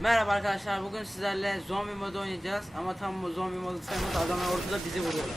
Merhaba arkadaşlar bugün sizlerle zombi modu oynayacağız ama tam bu zombi modu sayılmaz adamlar ortada bizi vuruyorlar.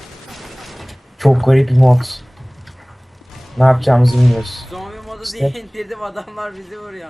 Çok garip bir mod. Ne yapacağımızı bilmiyoruz. Zombi modu İşte. diye indirdim adamlar bizi vuruyor.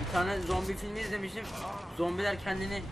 Bir tane zombi filmi izlemiştim. Zombiler kendini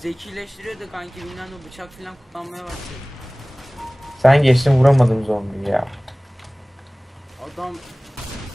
zekileştiriyordu kanki bilmem ne bıçak falan kullanmaya başlıyor. Sen geçtin vuramadım zombiyi ya. Adam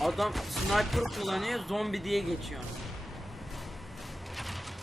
adam sniper kullanıyor zombi diye geçiyor.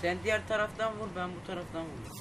Sen diğer taraftan vur ben bu taraftan vur.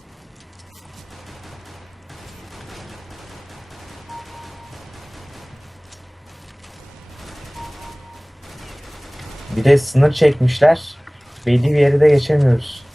Bir de sınır çekmişler. Belli bir yere de geçemiyoruz.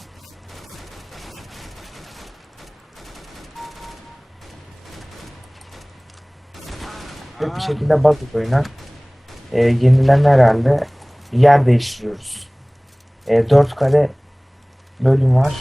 Ve bir şekilde bakıp oyuna. Ee, yenilen herhalde yer değiştiriyoruz. Ee, 4 kare bölüm var.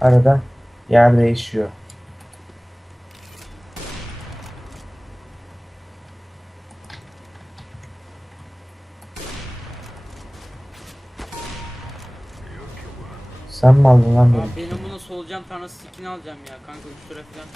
Arada yer değişiyor. Sen mi aldın lan Abi beni? benim bunu solucan tanrısı skin alacağım ya kanka 3 lira falan.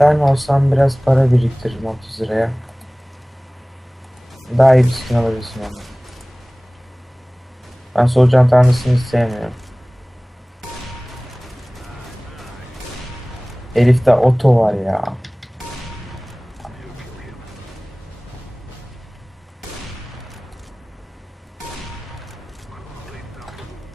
Ben olsam biraz para biriktiririm 30 liraya. Daha iyi bir skin alabilirsin onu. Ben solucan tanrısını sevmiyorum. Elif'te oto var ya.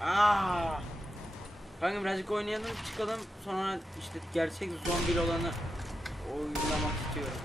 Aa! Kanka birazcık oynayalım çıkalım sonra işte gerçek zombil olanı oynamak istiyorum.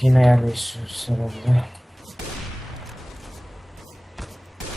Yine yerleştiriyoruz herhalde.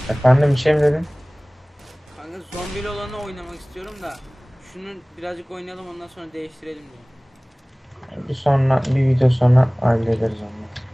Efendim bir şey mi dedin? Kanka zombil olanı oynamak istiyorum da şunu birazcık oynayalım ondan sonra değiştirelim diyor. Bir sonra bir video sonra hallederiz onu.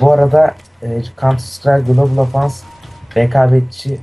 Bu arada e, Counter Strike Global Offense rekabetçi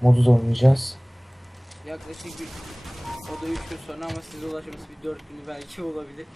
modu da oynayacağız. Yaklaşık bir, o da 3 gün sonra ama size ulaşması bir 4 günü belki olabilir.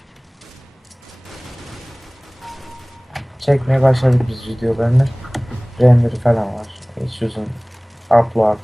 Çekmeye başladık biz videolarını. Render falan var. Hiç uzun. Upload.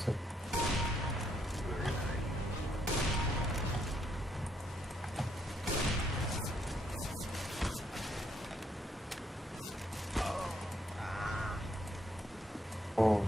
Oo.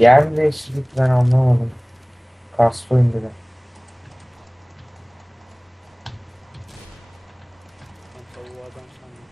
Yer mi değiştirdik ben anlamadım. Kastı oyun bile. Ben tavuğu adam sandım.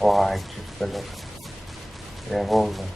Vay çift böyle. Revolver.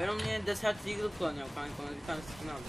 Ben onun yerine Desert Eagle kullanıyorum kanka ona bir tane skin aldım.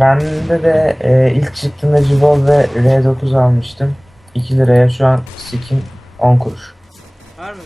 Bende de e, ilk çıktığında Cibol ve R9 almıştım. 2 liraya şu an skin 10 kuruş. Harbi mi?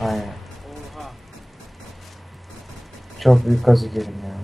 Aynen. Oha. Çok büyük kazık yedim ya.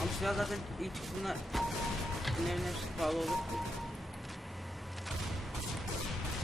Ama silah zaten ilk çıktığında skinlerin hepsi pahalı olur.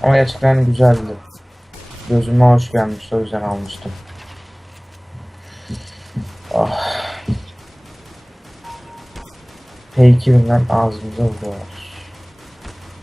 Ama gerçekten güzeldi. Gözüme hoş gelmiş o yüzden almıştım. Ah. P2000'den ağzımıza vuruyorlar.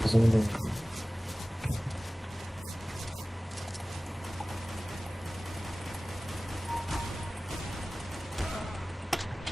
Kızımı dönüyor.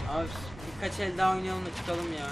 Abi birkaç el daha oynayalım da çıkalım ya.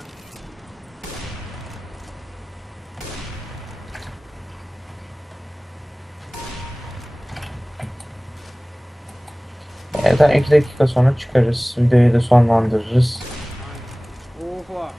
Evet 2 dakika sonra çıkarız. Videoyu da sonlandırırız. Aynen. Oha.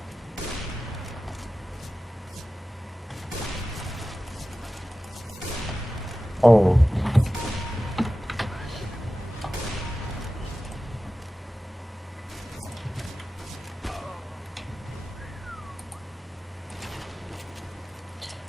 Oo.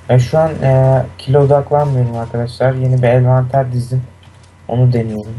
Ben şu an e, kilo odaklanmıyorum arkadaşlar. Yeni bir envanter dizdim. Onu deniyorum.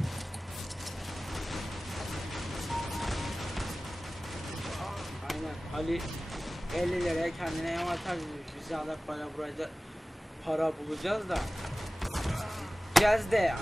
Aynen. Ali 50 liraya kendine yamatar demiş. Biz hala para burada para bulacağız da. Gideceğiz de.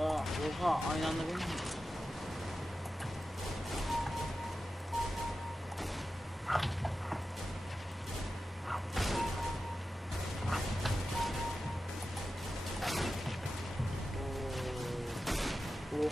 Oha, oha aynı anda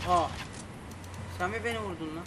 Oha. Sen mi beni vurdun lan?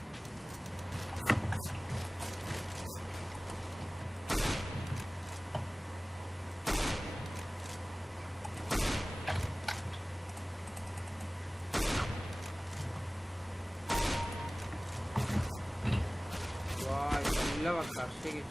Vay, bak karşıya geç.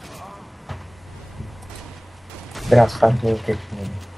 Biraz farklılık etmeyelim.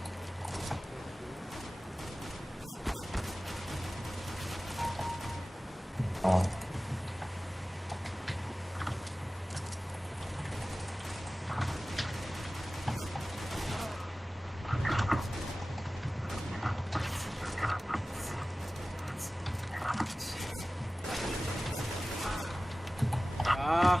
Ah.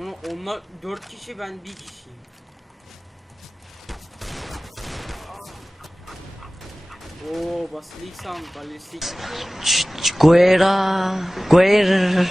Ama onlar dört kişi ben bir kişiyim. Oo basilik sound balistik. Guerra, guerra.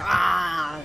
Aa!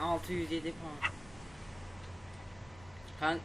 607 puan. Kan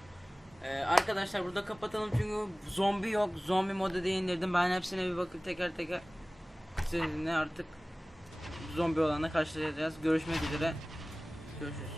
Ee, arkadaşlar burada kapatalım çünkü zombi yok. Zombi modu diye indirdim. Ben hepsine bir bakıp teker teker sizinle artık zombi olanla karşılaşacağız. Görüşmek üzere. Görüşürüz.